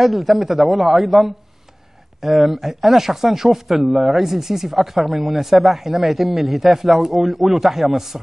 المشاهد اللي تم تداولها أيضا أنا شخصيا شفت الرئيس السيسي في أكثر من مناسبة حينما يتم الهتاف له يقول قولوا تحيا مصر.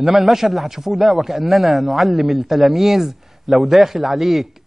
إنما المشهد اللي هتشوفوه ده وكأننا نعلم التلاميذ لو داخل عليك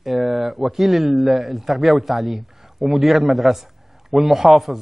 وكيل التربية والتعليم ومدير المدرسة والمحافظ.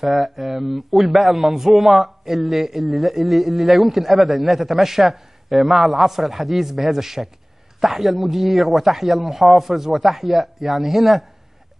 فقول بقى المنظومة اللي, اللي, اللي, اللي لا يمكن ابدا إنها تتمشى مع العصر الحديث بهذا الشكل. تحيا المدير وتحيا المحافظ وتحيا يعني هنا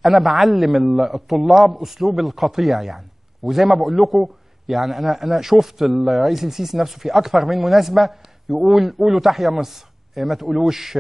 أنا بعلم الطلاب أسلوب القطيع يعني وزي ما بقول لكم يعني أنا أنا شفت الرئيس السيسي نفسه في أكثر من مناسبة يقول قولوا تحيا مصر ما تقولوش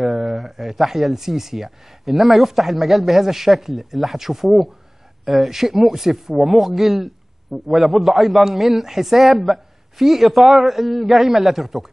تحيا السيسي يعني. إنما يفتح المجال بهذا الشكل اللي هتشوفوه شيء مؤسف ومخجل ولا بد أيضا من حساب في إطار الجريمة التي ارتكبت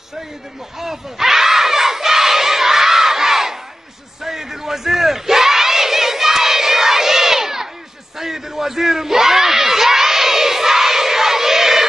السيد المحافظ هذا السيد المحافظ عيش السيد الوزير يعيش السيد الوزير عيش السيد الوزير المحافظ يعيش السيد الوزير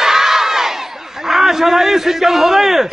المحافظ عاش رئيس الجمهورية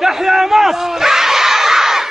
تحيا مصر.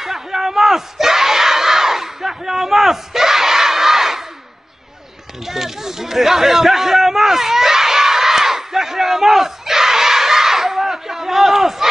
تحيا مصر. تحيا مصر. تحيا مصر تحيا مصر تحيا مصر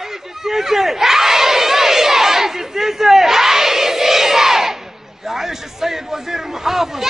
عيش السيسي عيش السيسي يعيش السيد وزير المحافظ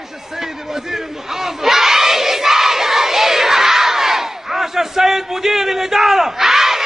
عيش السيد الوزير المحافظ عاش السيد مدير الإدارة عاش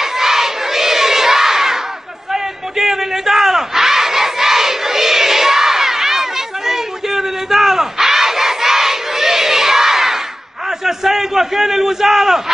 السيد مدير الإدارة عاش السيد مدير الإدارة عاش السيد وكيل الوزارة.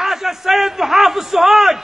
عاش السيد محافظ سوهاج.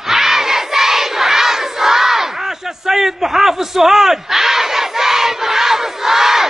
عاش السيد محافظ سوهاج.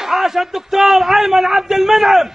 عاش الدكتور أيمن عبد المنعم.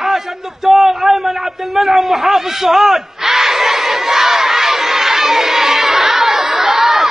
عاش الدكتور أيمن عبد المنعم محافظ سوهاج.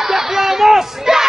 تحيا مصر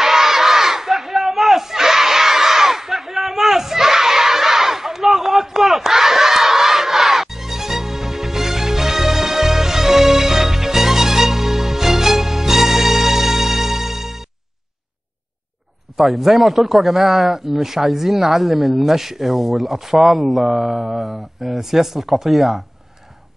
طيب زي ما قلت لكم يا جماعة مش عايزين نعلم النشء والأطفال آه، آه، سياسة القطيع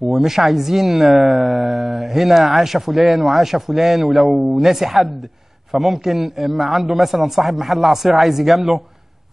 ومش عايزين آه، هنا عاش فلان وعاش فلان ولو ناسي حد فممكن عنده مثلا صاحب محل عصير عايز يجامله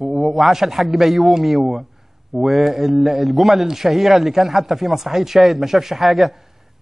وعاش الحاج بيومي والجمل الشهيرة اللي كان حتى في مسرحية شاهد ما شافش حاجة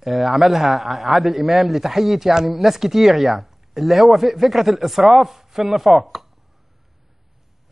عملها عادل إمام لتحية يعني ناس كتير يعني. اللي هو فكرة الإسراف في النفاق.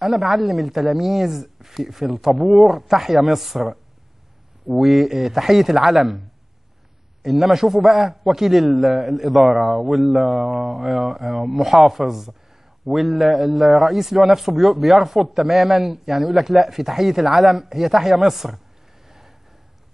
أنا بعلم التلاميذ في, في الطابور تحيا مصر وتحية العلم. إنما شوفوا بقى وكيل ال- الإدارة والمحافظ والرئيس اللي هو نفسه بي- بيرفض تماما يعني يقول لك لا في تحية العلم هي تحيا مصر.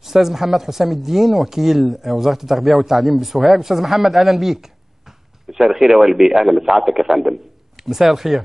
أستاذ محمد حسام الدين وكيل وزارة التربية والتعليم بسوهاج. أستاذ محمد أهلا بيك. مساء الخير يا والبي أهلا بسعادتك يا فندم. مساء الخير.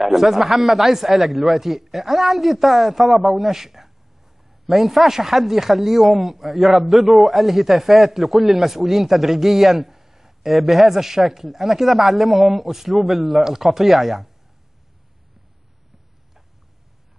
أستاذ. محمد عايز أسألك دلوقتي أنا عندي طلبة ونشء ما ينفعش حد يخليهم يرددوا الهتافات لكل المسؤولين تدريجيا آه، بهذا الشكل. أنا كده بعلمهم أسلوب ال- القطيع يعني.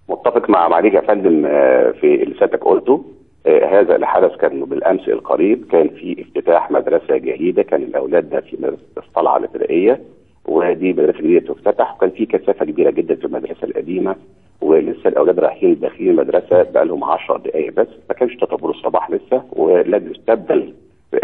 متفق مع معاليك يا فندم آه، في اللي سيادتك قلته. آه، هذا الحدث كان بالأمس القريب كان في افتتاح مدرسة جديدة كان الأولاد ده في مدرسة الطلعة الإبتدائية. ودي مدرسه جديده تفتتح وكان في كثافة كبيرة جدا في المدرسة القديمة ولسه الأولاد رايحين داخلين المدرسة بقى لهم 10 دقائق بس ما كانش تطور الصباح لسه ولم يستبدل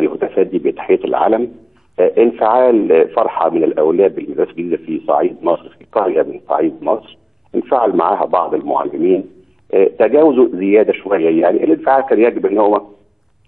الهتافات دي بتحية العلم آه، انفعال فرحة من الأولاد بالمدرسة الجديدة في صعيد مصر في قرية من صعيد مصر انفعل معاها بعض المعلمين. آه، تجاوزوا زيادة شوية يعني الانفعال كان يجب إن هو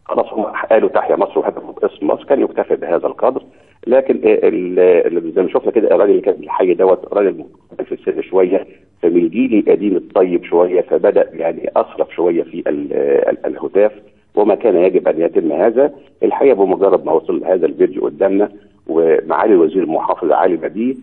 خلاص هم قالوا تحيا مصر وهتفوا باسم مصر كان يكتفي بهذا القدر. لكن آه، ال- ال- زي ما شفنا كده الراجل اللي كان في الحي دوت راجل في السن شوية فمن الجيل القديم الطيب شوية فبدأ يعني اسرف شوية في ال- ال- الهتاف وما كان يجب أن يتم هذا الحقيقة بمجرد ما وصل هذا الفيديو قدامنا ومعالي الوزير المحافظ علي بديه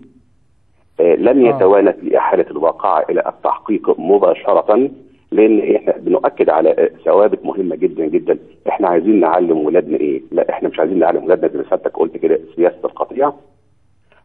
آه، لم آه. يتوانى في إحالة الواقعه إلى التحقيق مباشرة لأن إحنا بنؤكد على ثوابت مهمة جدا جدا عايزين نعلم ولادنا إيه؟ لا إحنا مش عايزين نعلم ولادنا زي ما سيادتك قلت كده سياسة القطيع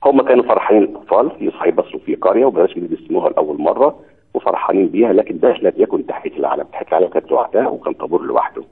هم كانوا فرحانين الاطفال في صحيح بصروا في قرية وبلاش بيسموها لأول مرة وفرحانين بيها لكن ده لم يكن تحيه العالم، تحيه العالم كانت لوحدها وكان طابور لوحده.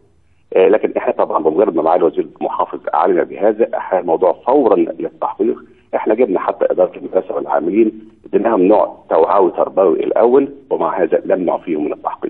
آه، لكن إحنا طبعا بمجرد ما معالي وزير المحافظ اعلن بهذا الموضوع فورا للتحقيق إحنا جبنا حتى إدارة المدرسة والعاملين اديناهم نوع توعوي تربوي الأول ومع هذا لم نعفيهم من التحقيق.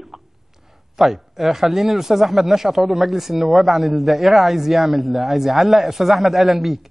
طيب آه، خليني الأستاذ أحمد نشأت عضو مجلس النواب عن الدائرة عايز يعمل عايز يعلق. أستاذ أحمد أهلا بيك.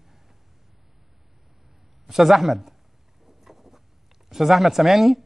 أستاذ أحمد. أستاذ أحمد سامعني؟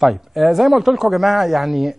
طيب آه، زي ما قلت لكم يا جماعة يعني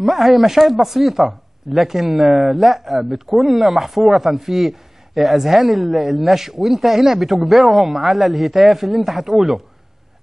ما هي مشاهد بسيطة لكن آه، لا بتكون محفورة في أذهان ال- النشء وأنت هنا بتجبرهم على الهتاف اللي أنت هتقوله.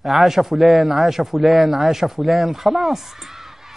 عاش فلان عاش فلان عاش فلان خلاص.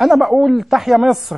أنا بقول تحيا مصر.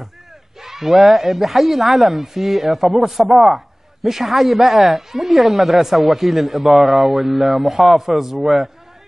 وبحيي العلم في طابور الصباح. مش هحيي بقى مدير المدرسة ووكيل الإدارة والمحافظ و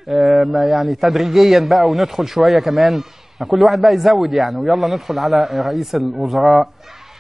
آه، يعني تدريجيا بقى وندخل شوية كمان. كل واحد بقى يزود يعني ويلا ندخل على رئيس الوزراء.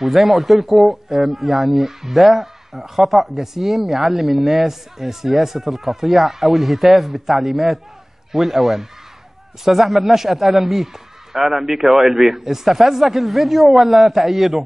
وزي ما قلت لكم يعني ده خطأ جسيم يعلم الناس آه، سياسة القطيع أو الهتاف بالتعليمات والأوامر أستاذ أحمد نشأت أهلا بيك. أهلا بك يا وائل بيه. استفزك الفيديو ولا تأيده؟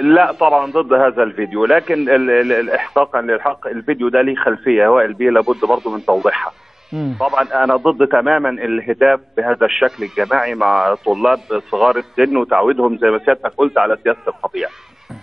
لا طبعا ضد هذا الفيديو لكن ال- ال- ال- احقاقا للحق الفيديو ده ليه خلفية يا وائل بيه لابد برضه من توضيحها. طبعا أنا ضد تماما الهتاف بهذا الشكل الجماعي مع طلاب صغار السن وتعويدهم زي ما سيادتك قلت على سياسه القطيع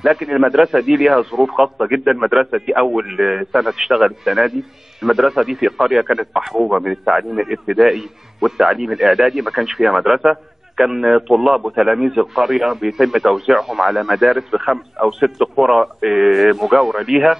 لكن المدرسة دي ليها ظروف خاصة جدا. المدرسة دي أول سنة تشتغل السنة دي. المدرسة دي في قرية كانت محرومة من التعليم الابتدائي والتعليم الإعدادي ما كانش فيها مدرسة. كان طلاب وتلاميذ القرية بيتم توزيعهم على مدارس بخمس أو ست قرى آه، مجاورة ليها.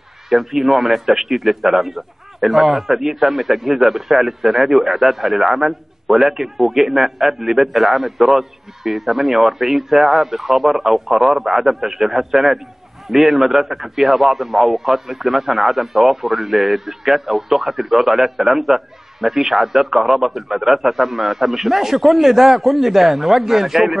كان في نوع من التشتيت للتلامذة. المدرسة دي تم تجهيزها بالفعل السنة دي وإعدادها للعمل ولكن فوجئنا قبل بدء العام الدراسي ب 48 ساعة بخبر أو قرار بعدم تشغيلها السنة دي. ليه المدرسة كان فيها بعض المعوقات مثل مثلا عدم توافر الديسكات أو التخت اللي بيقعدوا عليها التلامذة؟ ما فيش عداد كهرباء في المدرسة تم تم. ماشي كل ده كل ده نوجه الشكر.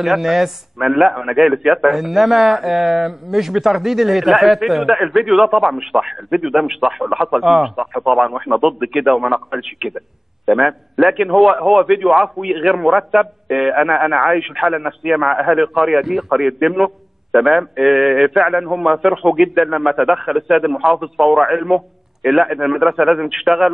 للناس. من لا أنا جاي لسيادتك إنما آه، مش بترديد لا الهتافات. الفيديو ده الفيديو ده طبعا مش صح. الفيديو ده مش صح اللي حصل فيه آه. مش صح طبعا وإحنا ضد كده وما نقبلش كده. تمام؟ لكن هو هو فيديو عفوي غير مرتب. آه، أنا أنا عايش الحالة النفسية مع أهالي القرية دي قرية دمنه. تمام؟ آه، فعلا هم فرحوا جدا لما تدخل السيد المحافظ فور علمه. لا إن المدرسة لازم تشتغل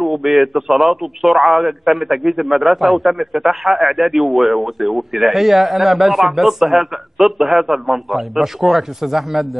وباتصالات وبسرعة تم تجهيز المدرسة طيب. وتم افتتاحها إعدادي وابتدائي. هي طبعا بلفت بس- ضد هذا ضد هذا المنظر. طيب بشكرك أستاذ أحمد.